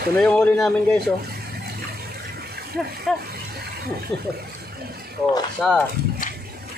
Ito na yung huli namin guys, oh. oh, sa.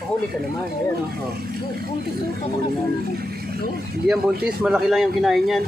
Pahuli ka naman. Ayan, oh. oh. Huli namin. Hindi yan buntis, malaki lang yung kinain yan.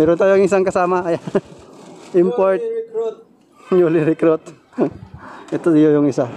Meron tayong isang kasama. Ayan. Import. Newly recruit. Ito yung isa.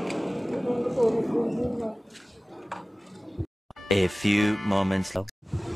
A few moments later.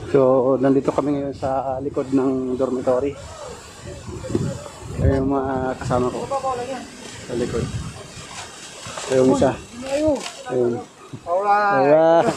So, nandito kami ngayon sa likod ng dormitory. Ay yung mga kasama ko. Sa likod. Yung isa. Ayun. Alright.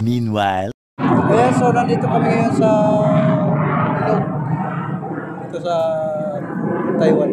Meanwhile, Ayan, so nandito kami ngayon sa. Dito sa Taiwan.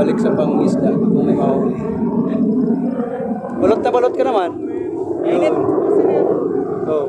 Balik sa pangisda kung may mahuli. Balot na balot ka naman. Init. Oo. Oh.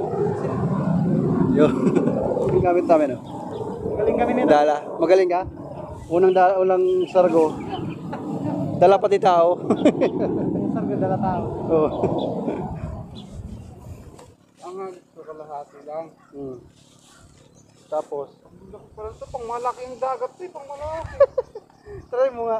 Yo. Gamit namin, oh. Magaling kami nito. Dala. Magaling ka? Unang dala, unang sargo. Dala pati tao. sargo dala tao. Oo. Ang kalahati lang. Hmm. Tapos, Parang ito pang malaking dagat eh, pang malaki. try mo nga.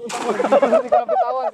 Hindi ka nabitawan.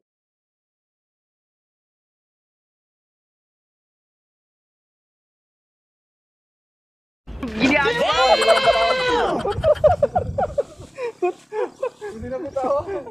Hindi na bitawan.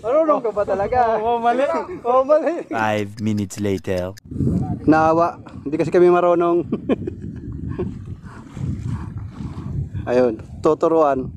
Marunong ka ba talaga? Oo, mali. Oo, mali. five minutes later. Naawa. Hindi kasi kami marunong. Ayun, tuturuan.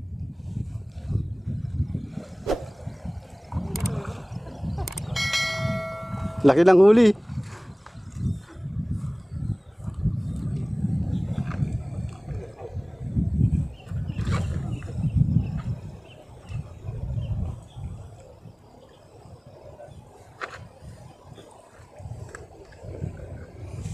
Laki ng huli.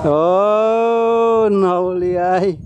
Oh, nahuli ay.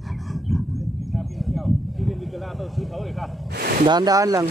Dahan-dahan lang.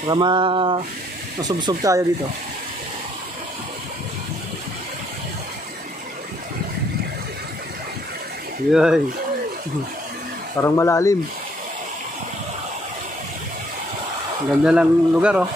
Para ma masubsob tayo dito. Yay. Parang malalim. Ganda lang lugar oh.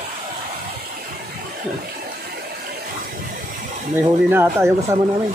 May huli na ata yung kasama namin.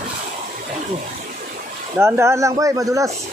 Dahan-dahan lang boy, madulas.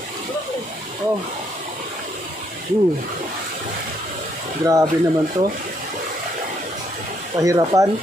Oh. Uh. Grabe naman to. Pahirapan.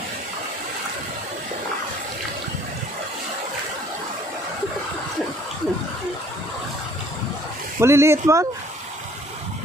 Maliliit man.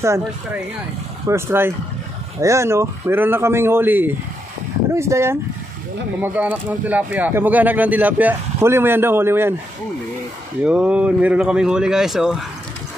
Saan? First try nga eh. First try. Ayan oh, meron na kaming huli. Anong isda yan? Gumagaanak ng tilapia. Kamag-anak ng tilapia. Huli mo yan daw, huli mo yan. Uli. Yun, meron na kaming huli guys oh.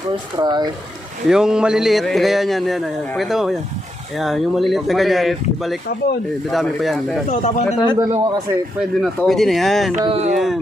First try. Yung maliliit na ganyan yan, yan, yan. Pakita mo yan. Ayan, yung maliliit na ganyan, ibalik. Tapon. Eh, dadami pa yan. Ito, tapon Ito ang dalawa kasi, pwede na to. Pwede na yan, Basta, pwede na yan.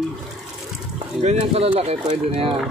Ganyan kalalaki, pwede na yan.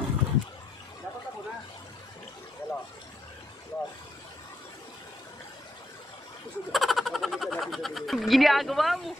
Ginagawa mo.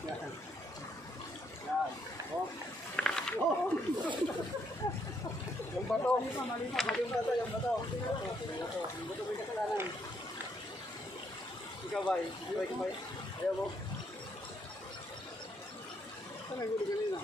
Ikaw ba? Ikaw, ba? Ayaw mo? Saan ang huli kanina?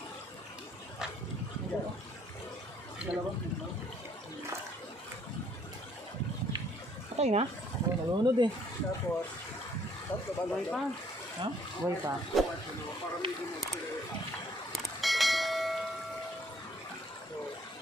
Patay na? Oo, nalunod eh. Tapos, ba pa? Ha? Buhay pa.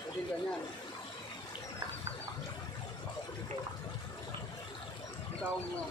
Pwede ganyan. Bitaw mo.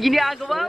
Ginagawa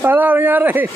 Ano nangyari?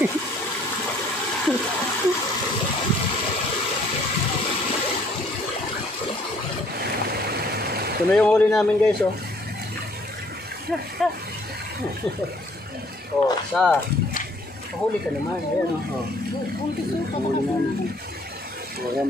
Ito na yung huli namin guys, oh. oh, sa. Pahuli ka naman. Ayan, oh. oh. Pahuli namin. Oh, yan.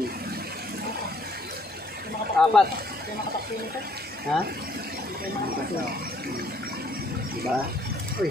Apat. Ha? Diba? Uy.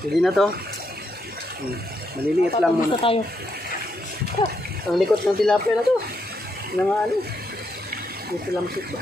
Pili na to. Hmm. Maliliit lang muna. tayo. Ang likot ng tilapia na to. Na nga ano. Yung tilamsik ba?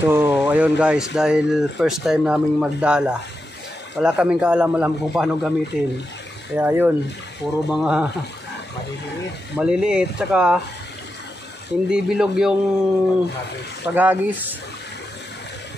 So, ayun guys, dahil first time naming magdala, wala kaming kaalam-alam kung paano gamitin. Kaya ayun, puro mga maliliit. Maliliit, tsaka hindi bilog yung paghagis.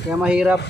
Kaya mahirap.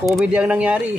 Comedy ang nangyari.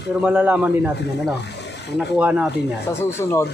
Pero malalaman din natin yan, ano? Kung nakuha natin yan, Sa susunod,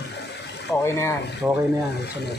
okay na yan. okay na yan. Sunod.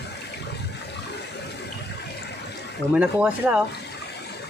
Oh, may nakuha sila, oh.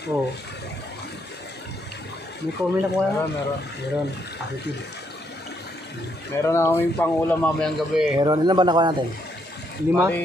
Oh. May, may nakuha na. Meron, meron. Meron. Positive. Meron na kaming pangulam mamayang gabi. Meron. Ilan ba nakuha natin? Lima? Bali,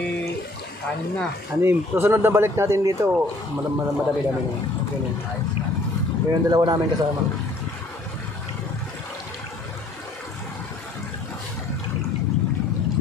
anim na. Anim. Susunod na balik natin dito, madami madami madami dami na. Ganun. Yung dalawa namin kasama.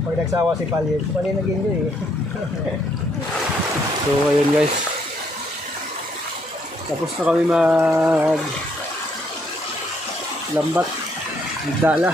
Pag nagsawa si Palyen, si Palyen nag-enjoy eh. so ayun guys. Tapos na kami mag lambat. Magdala.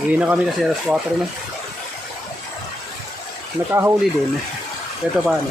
Uwi na kami kasi alas 4 na. Nakahuli din. Ito paano?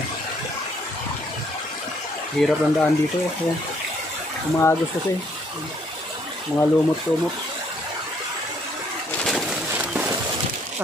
Hirap ng daan dito. Ayan. Umagos kasi. Mga lumot-lumot.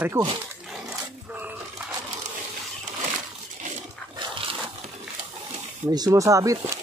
Aray ko. May sumasabit.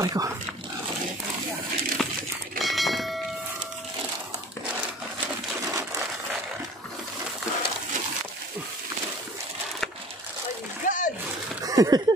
Aray ko.